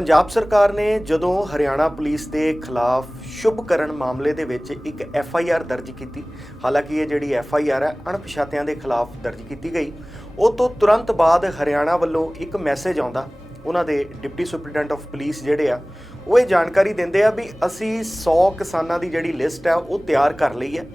ਪੰਜਾਬ ਸਰਕਾਰ ਨੇ ਜਦੋਂ ਹਰਿਆਣਾ ਪੁਲਿਸ ਦੇ ਖਿਲਾਫ ਸ਼ੁਭਕਰਨ ਮਾਮਲੇ ਦੇ ਵਿੱਚ ਇੱਕ ਐਫ ਆਈ ਆਰ ਦਰਜ ਕੀਤੀ, ਹਾਲਾਂਕਿ ਇਹ ਜਿਹੜੀ ਐਫ ਆਈ ਆਰ ਹੈ, ਅਣਪਛਾਤਿਆਂ ਦੇ ਖਿਲਾਫ ਦਰਜ ਕੀਤੀ ਗਈ। ਉਹ ਤੋਂ ਤੁਰੰਤ ਬਾਅਦ ਹਰਿਆਣਾ ਵੱਲੋਂ ਇੱਕ ਮੈਸੇਜ ਆਉਂਦਾ, ਉਹਨਾਂ ਦੇ ਡਿਪਟੀ ਸੁਪਰਡੈਂਟ ਆਫ ਪੁਲਿਸ ਜਿਹੜੇ ਆ, ਉਹ ਇਹ ਜਾਣਕਾਰੀ ਦਿੰਦੇ ਆ ਵੀ ਅਸੀਂ 100 ਕਿਸਾਨਾਂ ਦੀ ਜਿਹੜੀ ਲਿਸਟ ਆ, ਉਹ ਤਿਆਰ ਕਰ ਲਈ ਹੈ।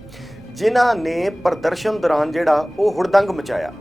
ਜਿਨ੍ਹਾਂ ਨੇ ਪ੍ਰਦਰਸ਼ਨ ਦੌਰਾਨ ਜਿਹੜਾ, ਉਹ ਹੁੜਦੰਗ ਮਚਾਇਆ।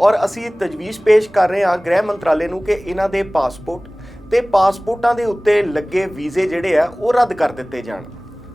ਔਰ ਅਸੀਂ ਤਜਵੀਜ਼ ਪੇਸ਼ ਕਰ ਰਹੇ ਹਾਂ ਗ੍ਰਹਿ ਮੰਤਰਾਲੇ ਨੂੰ ਕਿ ਇਹਨਾਂ ਦੇ ਪਾਸਪੋਰਟ ਤੇ ਪਾਸਪੋਰਟਾਂ ਦੇ ਉੱਤੇ ਲੱਗੇ ਵੀਜ਼ੇ ਜਿਹੜੇ ਆ, ਉਹ ਰੱਦ ਕਰ ਦਿੱਤੇ ਜਾਣ।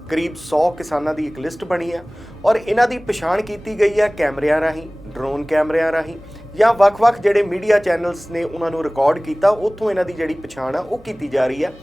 ਕਰੀਬ 100 ਕਿਸਾਨਾਂ ਦੀ ਇੱਕ ਲਿਸਟ ਬਣੀ ਹੈ ਔਰ ਇਹਨਾਂ ਦੀ ਪਛਾਣ ਕੀਤੀ ਗਈ ਹੈ ਕੈਮਰਿਆਂ ਰਾਹੀਂ, ਡਰੋਨ ਕੈਮਰਿਆਂ ਰਾਹੀਂ ਜਾਂ ਵੱਖ-ਵੱਖ ਜਿਹੜੇ ਮੀਡੀਆ ਚੈਨਲਸ ਨੇ ਉਹਨਾਂ ਨੂੰ ਰਿਕਾਰਡ ਕੀਤਾ, ਉੱਥੋਂ ਇਹਨਾਂ ਦੀ ਜਿਹੜੀ ਪਛਾਣ ਆ, ਉਹ ਕੀਤੀ ਜਾ ਰਹੀ ਹੈ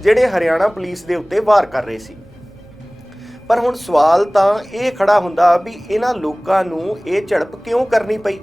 ਜਿਹੜੇ ਹਰਿਆਣਾ ਪੁਲਿਸ ਦੇ ਉੱਤੇ ਵਾਰ ਕਰ ਰਹੇ ਸੀ। ਪਰ ਹੁਣ ਸਵਾਲ ਤਾਂ ਇਹ ਖੜਾ ਹੁੰਦਾ ਵੀ ਇਹਨਾਂ ਲੋਕਾਂ ਨੂੰ ਇਹ ਝੜਪ ਕਿਉਂ ਕਰਨੀ ਪਈ?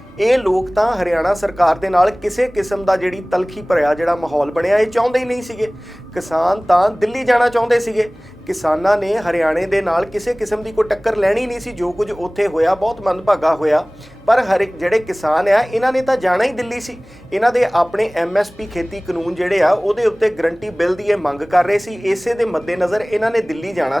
ਇਹ ਲੋਕ ਤਾਂ ਹਰਿਆਣਾ ਸਰਕਾਰ ਦੇ ਨਾਲ ਕਿਸੇ ਕਿਸਮ ਦਾ ਜਿਹੜੀ ਤਲਖੀ ਭਰਿਆ ਜਿਹੜਾ ਮਾਹੌਲ ਬਣਿਆ, ਇਹ ਚਾਹੁੰਦੇ ਹੀ ਨਹੀਂ ਸੀਗੇ। ਕਿਸਾਨ ਤਾਂ ਦਿੱਲੀ ਜਾਣਾ ਚਾਹੁੰਦੇ ਸੀਗੇ। ਕਿਸਾਨਾਂ ਨੇ ਹਰਿਆਣੇ ਦੇ ਨਾਲ ਕਿਸੇ ਕਿਸਮ ਦੀ ਕੋਈ ਟੱਕਰ ਲੈਣੀ ਨਹੀਂ ਸੀ, ਜੋ ਕੁਝ ਉੱਥੇ ਹੋਇਆ, ਬਹੁਤ ਮੰਦਭਾਗਾ ਹੋਇਆ। ਪਰ ਹਰ ਇੱਕ ਜਿਹੜੇ ਕਿਸਾਨ ਆ, ਇਹਨਾਂ ਨੇ ਤਾਂ ਜਾਣਾ ਹੀ ਦਿੱਲੀ ਸੀ। ਇਹਨਾਂ ਦੇ ਆਪਣੇ ਐਮਐਸਪੀ ਖੇਤੀ ਕਾਨੂੰਨ ਜਿਹੜੇ ਆ, ਉਹਦੇ ਉੱਤੇ ਗਰੰਟੀ ਬਿੱਲ ਦੀ ਇਹ ਮੰਗ ਕਰ ਰਹੇ ਸੀ। ਇਸੇ ਦੇ ਮੱਦੇਨਜ਼ਰ ਇਹਨਾਂ ਨੇ ਦਿੱਲੀ ਜਾਣਾ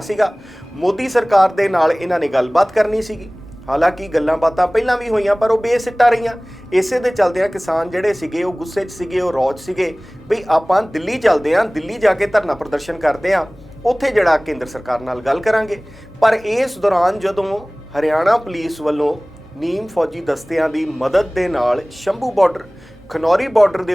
ਸੀਗਾ। ਮੋਦੀ ਸਰਕਾਰ ਦੇ ਨਾਲ ਇਹਨਾਂ ਨੇ ਗੱਲਬਾਤ ਕਰਨੀ ਸੀਗੀ। ਹਾਲਾਂਕਿ ਗੱਲਾਂ ਬਾਤਾਂ ਪਹਿਲਾਂ ਵੀ ਹੋਈਆਂ, ਪਰ ਉਹ ਬੇਸਿੱਟਾ ਰਹੀਆਂ। ਇਸੇ ਦੇ ਚਲਦਿਆਂ ਕਿਸਾਨ ਜਿਹੜੇ ਸੀਗੇ, ਉਹ ਗੁੱਸੇ 'ਚ ਸੀਗੇ, ਉਹ ਰੌਜ ਸੀਗੇ ਵੀ ਆਪਾਂ ਦਿੱਲੀ ਚੱਲਦੇ ਆਂ, ਦਿੱਲੀ ਜਾ ਕੇ ਧਰਨਾ ਪ੍ਰਦਰਸ਼ਨ ਕਰਦੇ ਆਂ, ਉੱਥੇ ਜਿਹੜਾ ਕੇਂਦਰ ਸਰਕਾਰ ਨਾਲ ਗੱਲ ਕਰਾਂਗੇ। ਪਰ ਇਸ ਦੌਰਾਨ ਜਦੋਂ ਹਰਿਆਣਾ ਪੁਲਿਸ ਵੱਲੋਂ ਨੀਮ ਫੌਜੀ ਦਸਤਿਆਂ ਦੀ ਮਦਦ ਦੇ ਨਾਲ ਸ਼ੰਭੂ ਬਾਰਡਰ, ਖਨੌਰੀ ਬਾਰਡਰ ਦੇ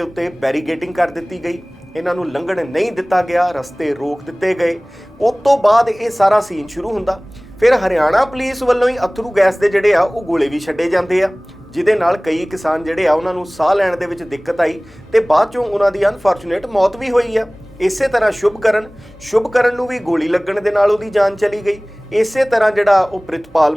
ਉੱਤੇ ਬੈਰੀਗੇਟਿੰਗ ਕਰ ਦਿੱਤੀ ਗਈ। ਇਹਨਾਂ ਨੂੰ ਲੰਘਣ ਨਹੀਂ ਦਿੱਤਾ ਗਿਆ, ਰਸਤੇ ਰੋਕ ਦਿੱਤੇ ਗਏ। ਉਸ ਤੋਂ ਬਾਅਦ ਇਹ ਸਾਰਾ ਸੀਨ ਸ਼ੁਰੂ ਹੁੰਦਾ। ਫਿਰ ਹਰਿਆਣਾ ਪੁਲਿਸ ਵੱਲੋਂ ਹੀ ਅਥਰੂ ਗੈਸ ਦੇ ਜਿਹੜੇ ਆ, ਉਹ ਗੋਲੇ ਵੀ ਛੱਡੇ ਜਾਂਦੇ ਆ। ਜਿਹਦੇ ਨਾਲ ਕਈ ਕਿਸਾਨ ਜਿਹੜੇ ਆ, ਉਹਨਾਂ ਨੂੰ ਸਾਹ ਲੈਣ ਦੇ ਵਿੱਚ ਦਿੱਕਤ ਆਈ ਤੇ ਬਾਅਦ ਚੋਂ ਉਹਨਾਂ ਦੀ ਅਨਫੋਰਚੂਨੇਟ ਮੌਤ ਵੀ ਹੋਈ ਆ। ਇਸੇ ਤਰ੍ਹਾਂ ਸ਼ੁਭਕਰਨ ਸ਼ੁਭਕਰਨ ਨੂੰ ਵੀ ਗੋਲੀ ਲੱਗਣ ਦੇ ਨਾਲ ਉਹਦੀ ਜਾਨ ਚਲੀ ਗਈ। ਇਸੇ ਤਰ੍ਹਾਂ ਜਿਹੜਾ ਉਹ ਪ੍ਰਿਤਪਾਲ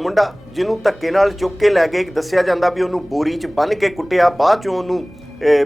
ਮੁੰਡਾ, ਜਿਹਨੂੰ ਧੱਕੇ ਨਾਲ ਚੁੱਕ ਕੇ ਲੈ ਗਏ ਦੱਸਿਆ ਜਾਂਦਾ ਵੀ ਉਹਨੂੰ ਬੋਰੀ 'ਚ ਬੰਨ੍ਹ ਕੇ ਕੁੱਟਿਆ, ਬਾਅਦ ਚੋਂ ਉਹਨੂੰ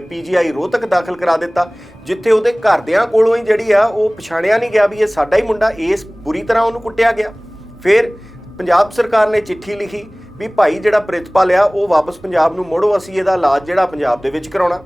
ਪੀਜੀਆਈ ਰੋਹਤਕ ਦਾਖਲ ਕਰਾ ਦਿੱਤਾ, ਜਿੱਥੇ ਉਹਦੇ ਘਰਦਿਆਂ ਕੋਲੋਂ ਹੀ ਜਿਹੜੀ ਆ, ਉਹ ਪਛਾਣਿਆ ਨਹੀਂ ਗਿਆ ਵੀ ਇਹ ਸਾਡਾ ਹੀ ਮੁੰਡਾ, ਇਸ ਬੁਰੀ ਤਰ੍ਹਾਂ ਉਹਨੂੰ ਕੁੱਟਿਆ ਗਿਆ। ਫਿਰ ਪੰਜਾਬ ਸਰਕਾਰ ਨੇ ਚਿੱਠੀ ਲਿਖੀ ਵੀ ਭਾਈ ਜਿਹੜਾ ਪ੍ਰਿਤਪਾਲ ਆ, ਉਹ ਵਾਪਸ ਪੰਜਾਬ ਨੂੰ ਮੋੜੋ, ਅਸੀਂ ਇਹਦਾ ਇਲਾਜ ਜਿਹੜਾ ਪੰਜਾਬ ਦੇ ਵਿੱਚ ਕਰਾਉਣਾ।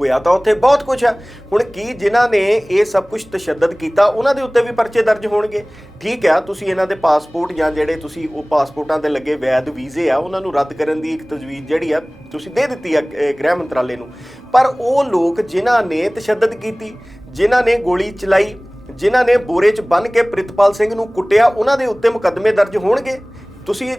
ਹੋਇਆ ਤਾਂ ਉੱਥੇ ਬਹੁਤ ਕੁਝ ਹੈ ਹੁਣ ਕੀ ਜਿਨ੍ਹਾਂ ਨੇ ਇਹ ਸਭ ਕੁਝ ਤਸ਼ੱਦਦ ਕੀਤਾ, ਉਹਨਾਂ ਦੇ ਉੱਤੇ ਵੀ ਪਰਚੇ ਦਰਜ ਹੋਣਗੇ। ਠੀਕ ਹੈ ਤੁਸੀਂ ਇਹਨਾਂ ਦੇ ਪਾਸਪੋਰਟ ਜਾਂ ਜਿਹੜੇ ਤੁਸੀਂ ਉਹ ਪਾਸਪੋਰਟਾਂ ਤੇ ਲੱਗੇ ਵੈਧ ਵੀਜ਼ੇ ਆ, ਉਹਨਾਂ ਨੂੰ ਰੱਦ ਕਰਨ ਦੀ ਇੱਕ ਤਜਵੀਜ਼ ਜਿਹੜੀ ਆ, ਤੁਸੀਂ ਦੇ ਦਿੱਤੀ ਆ ਗ੍ਰਹਿ ਮੰਤਰਾਲੇ ਨੂੰ। ਪਰ ਉਹ ਲੋਕ ਜਿਨ੍ਹਾਂ ਨੇ ਤਸ਼ੱਦਦ ਕੀਤੀ, ਜਿਨ੍ਹਾਂ ਨੇ ਗੋਲੀ ਚਲਾਈ ਜਿਨ੍ਹਾਂ ਨੇ ਬੋਰੇ 'ਚ ਬੰਨ ਕੇ ਪ੍ਰਿਤਪਾਲ ਸਿੰਘ ਨੂੰ ਕੁੱਟਿਆ, ਉਹਨਾਂ ਦੇ ਉੱਤੇ ਮੁਕੱਦਮੇ ਦਰਜ ਹੋਣਗੇ। ਤੁਸੀਂ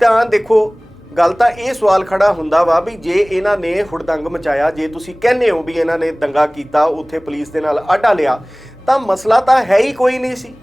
ਤਾਂ ਦੇਖੋ, ਗੱਲ ਤਾਂ ਇਹ ਸਵਾਲ ਖੜਾ ਹੁੰਦਾ ਵਾ ਵੀ ਜੇ ਇਹਨਾਂ ਨੇ ਹੁੜਦੰਗ ਮਚਾਇਆ, ਜੇ ਤੁਸੀਂ ਕਹਿੰਦੇ ਹੋ ਵੀ ਇਹਨਾਂ ਨੇ ਦੰਗਾ ਕੀਤਾ, ਉੱਥੇ ਪੁਲਿਸ ਦੇ ਨਾਲ ਆਡਾ ਲਿਆ, ਤਾਂ ਮਸਲਾ ਤਾਂ ਹੈ ਹੀ ਕੋਈ ਨਹੀਂ ਸੀ।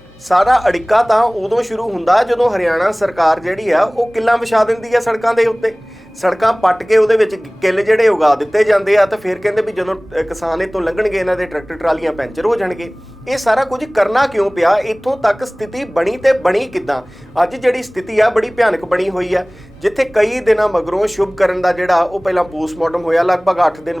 ਸਾਰਾ ਅੜਿੱਕਾ ਤਾਂ ਉਦੋਂ ਸ਼ੁਰੂ ਹੁੰਦਾ ਜਦੋਂ ਹਰਿਆਣਾ ਸਰਕਾਰ ਜਿਹੜੀ ਆ, ਉਹ ਕਿੱਲਾਂ ਵਿਛਾ ਦਿੰਦੀ ਆ ਸੜਕਾਂ ਦੇ ਉੱਤੇ। ਸੜਕਾਂ ਪੱਟ ਕੇ ਉਹਦੇ ਵਿੱਚ ਕਿੱਲ ਜਿਹੜੇ ਉਗਾ ਦਿੱਤੇ ਜਾਂਦੇ ਆ ਤਾਂ ਫਿਰ ਕਹਿੰਦੇ ਵੀ ਜਦੋਂ ਕਿਸਾਨ ਇਹ ਤੋਂ ਲੰਘਣਗੇ, ਇਹਨਾਂ ਦੇ ਟਰੈਕਟਰ ਟਰਾਲੀਆਂ ਪੈਂਚਰ ਹੋ ਜਾਣਗੇ। ਇਹ ਸਾਰਾ ਕੁਝ ਕਰਨਾ ਕਿਉਂ ਪਿਆ? ਇੱਥੋਂ ਤੱਕ ਸਥਿਤੀ ਬਣੀ ਤੇ ਬਣੀ ਕਿਦਾਂ? ਅੱਜ ਜਿਹੜੀ ਸਥਿਤੀ ਆ, ਬੜੀ ਭਿਆਨਕ ਬਣੀ ਹੋਈ ਆ। ਜਿੱਥੇ ਕਈ ਦਿਨਾਂ ਮਗਰੋਂ ਸ਼ੁਭ ਕਰਨ ਦਾ ਜਿਹੜਾ, ਉਹ ਪਹਿਲਾਂ ਪੋਸਟਮਾਰਟਮ ਹੋਇਆ। ਲਗਭਗ 8 ਦਿਨ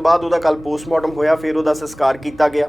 ਬਾਅਦ ਉਹਦਾ ਕੱਲ ਪੋਸਟਮਾਰਟਮ ਹੋਇਆ, ਫਿਰ ਉਹਦਾ ਸੰਸਕਾਰ ਕੀਤਾ ਗਿਆ।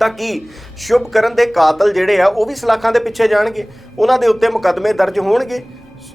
ਤਾਂ ਕੀ ਸ਼ੁਭ ਕਰਨ ਦੇ ਕਾਤਲ ਜਿਹੜੇ ਆ, ਉਹ ਵੀ ਸਲਾਖਾਂ ਦੇ ਪਿੱਛੇ ਜਾਣਗੇ। ਉਹਨਾਂ ਦੇ ਉੱਤੇ ਮੁਕੱਦਮੇ ਦਰਜ ਹੋਣਗੇ।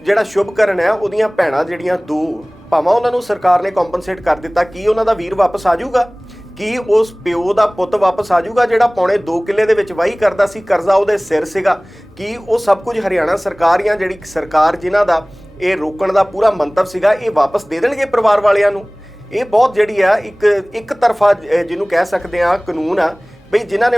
ਜਿਹੜਾ ਸ਼ੁਭ ਕਰਨ ਹੈ ਉਹਦੀਆਂ ਭੈਣਾਂ ਜਿਹੜੀਆਂ ਦੋ ਭਾਵਾਂ ਉਹਨਾਂ ਨੂੰ ਸਰਕਾਰ ਨੇ ਕੰਪਨਸੇਟ ਕਰ ਦਿੱਤਾ, ਕੀ ਉਹਨਾਂ ਦਾ ਵੀਰ ਵਾਪਸ ਆ ਜਾਊਗਾ? ਕੀ ਉਸ ਪਿਓ ਦਾ ਪੁੱਤ ਵਾਪਸ ਆ ਜਾਊਗਾ, ਜਿਹੜਾ ਪੌਣੇ 2 ਕਿੱਲੇ ਦੇ ਵਿੱਚ ਵਾਹੀ ਕਰਦਾ ਸੀ, ਕਰਜ਼ਾ ਉਹਦੇ ਸਿਰ ਸੀਗਾ? ਕੀ ਉਹ ਸਭ ਕੁਝ ਹਰਿਆਣਾ ਸਰਕਾਰ ਜਾਂ ਜਿਹੜੀ ਸਰਕਾਰ ਜਿਨ੍ਹਾਂ ਦਾ ਇਹ ਰੋਕਣ ਦਾ ਪੂਰਾ ਮੰਤਵ ਸੀਗਾ, ਇਹ ਵਾਪਸ ਦੇ ਦੇਣਗੇ ਪਰਿਵਾਰ ਵਾਲਿਆਂ ਨੂੰ? ਇਹ ਬਹੁਤ ਜਿਹੜੀ ਆ, ਇੱਕ ਇੱਕ ਤਰਫਾ ਜਿਹਨੂੰ ਕਹਿ ਸਕਦੇ ਆ, ਕਾਨੂੰਨ ਆ ਬਈ ਜਿਨ੍ਹਾਂ ਨੇ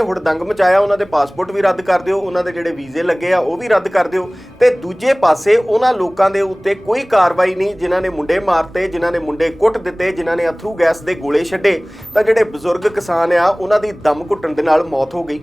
ਹੁੜਦੰਗ ਮਚਾਇਆ, ਉਹਨਾਂ ਦੇ ਪਾਸਪੋਰਟ ਵੀ ਰੱਦ ਕਰ ਦਿਓ, ਉਹਨਾਂ ਦੇ ਜਿਹੜੇ ਵੀਜ਼ੇ ਲੱਗੇ ਆ, ਉਹ ਵੀ ਰੱਦ ਕਰ ਦਿਓ ਤੇ ਦੂਜੇ ਪਾਸੇ ਉਹਨਾਂ ਲੋਕਾਂ ਦੇ ਉੱਤੇ ਕੋਈ ਕਾਰਵਾਈ ਨਹੀਂ, ਜਿਨ੍ਹਾਂ ਨੇ ਮੁੰਡੇ ਮਾਰਤੇ, ਜਿਨ੍ਹਾਂ ਨੇ ਮੁੰਡੇ ਕੁੱਟ ਦਿੱਤੇ, ਜਿਨ੍ਹਾਂ ਨੇ ਅਥਰੂ ਗੈਸ ਦੇ ਗੋਲੇ ਛੱਡੇ, ਤਾਂ ਜਿਹੜੇ ਬਜ਼ੁਰਗ ਕਿਸਾਨ ਆ, ਉਹਨਾਂ ਦੀ ਦਮ ਘੁੱਟਣ ਦੇ ਨਾਲ ਮੌਤ ਹੋ ਗਈ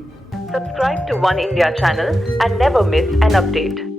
Subscribe to One India channel and never miss an update.